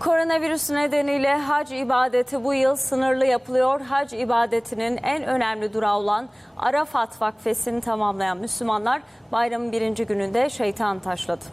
Koronavirüs nedeniyle hac ibadeti bu yıl sınırlı yapılıyor. Hac ibadetinin en önemli durağı olan Arafat Vakfesi'ni tamamlayan Müslümanlar bayramın birinci gününde şeytan taşladı.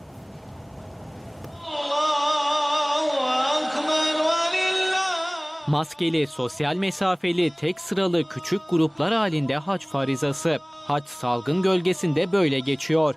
Maskeli, sosyal mesafeli, tek sıralı küçük gruplar halinde hac farizası. Hac salgın gölgesinde böyle geçiyor.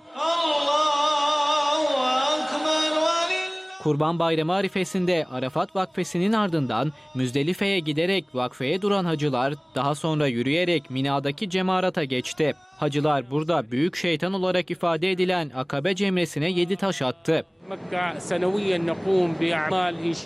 Kurban Bayramı arifesinde Arafat Vakfesi'nin ardından Müzdelife'ye giderek vakfeye duran hacılar daha sonra yürüyerek Mina'daki cemarata geçti. Hacılar burada büyük şeytan olarak ifade edilen Akabe cemresine yedi taş attı.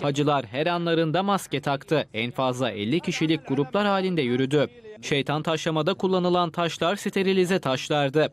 Hacılar her anlarında maske taktı. En fazla 50 kişilik gruplar halinde yürüdü. Şeytan taşlamada kullanılan taşlar sterilize taşlardı.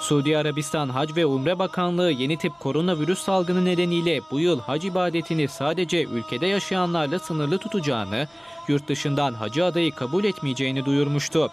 Suudi Arabistan Hac ve Umre Bakanlığı yeni tip koronavirüs salgını nedeniyle bu yıl hac ibadetini sadece ülkede yaşayanlarla sınırlı tutacağını, yurt dışından hacı adayı kabul etmeyeceğini duyurdu duyurmuştu.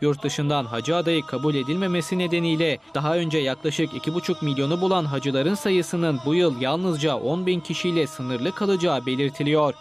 Yurt dışından hacı adayı kabul edilmemesi nedeniyle daha önce yaklaşık 2,5 milyonu bulan hacıların sayısının bu yıl yalnızca 10 bin kişiyle sınırlı kalacağı belirtiliyor.